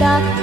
так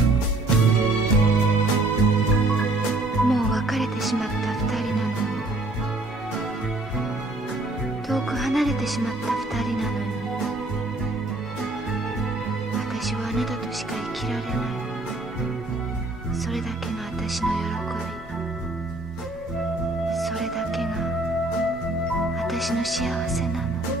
私の幸せなの。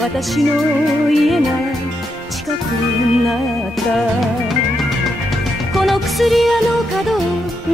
私の家が近くなった。この薬屋の角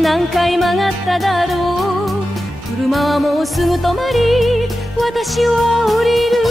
何回曲がっただろう。車はもうすぐ止まり私は降りる。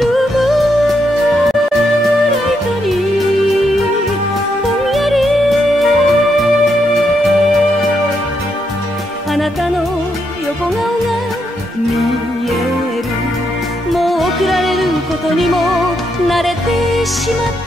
ルームあなたのことにも慣れてしまった。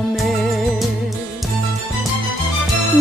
雨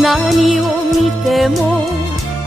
何を見ても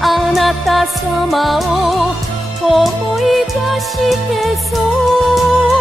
あなた様を思い出してそう。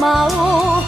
様を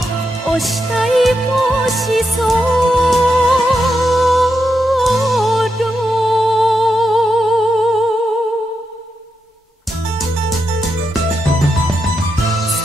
お慕い申しそう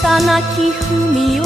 拙き文を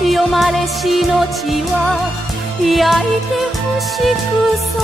読まれしのちは焼いてほしくそ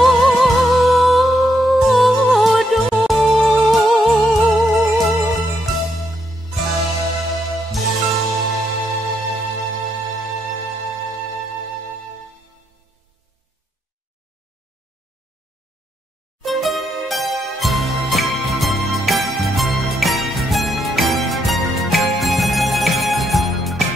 う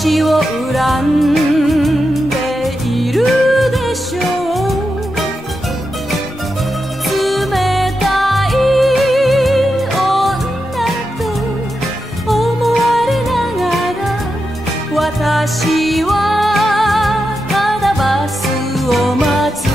私を恨んでいるでしょう冷たい女と思われながら私はただバスを待つ。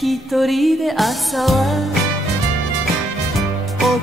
一人で朝は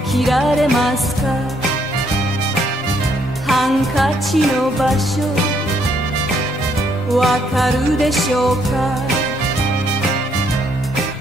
起きられます。ンカチの場所。わかるでしょうか？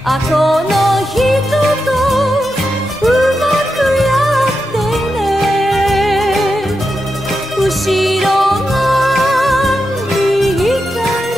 後の人とうまくやってね。後ろが引かれ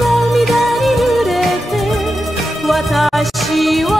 涙に濡れて私は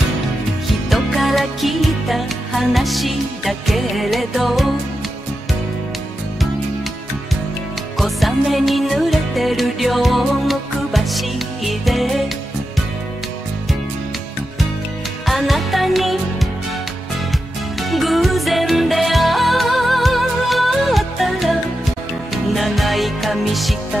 した。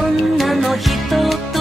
女の人と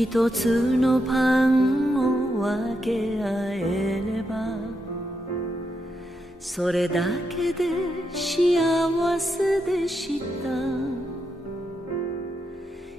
一つのパンを分け合えればそれだけで幸せでした。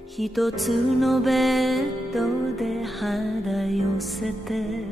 一つのベッドで肌寄せて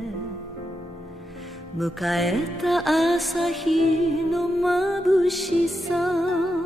迎えた朝日の眩しさ。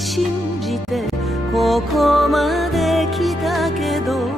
信じてここまで来たけど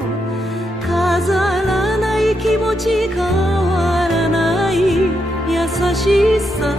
飾らない気持ち変わらない優しさ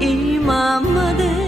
今まで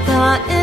たえ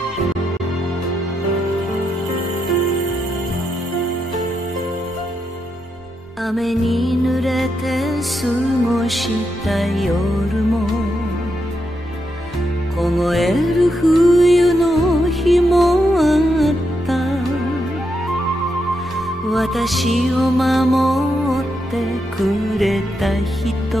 私を守ってくれた人。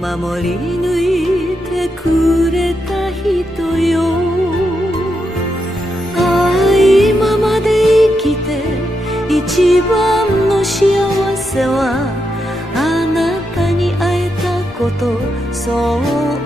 守り抜いてくれた人よ。ああ今まで生きて一番の幸せはあなたに会えたこと。そう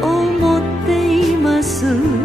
思っています。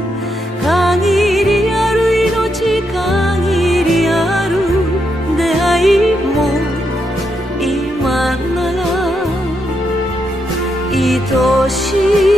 多心。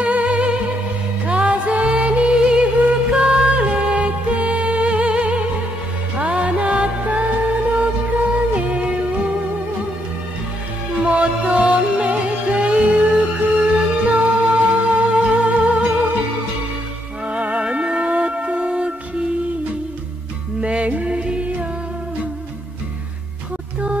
こと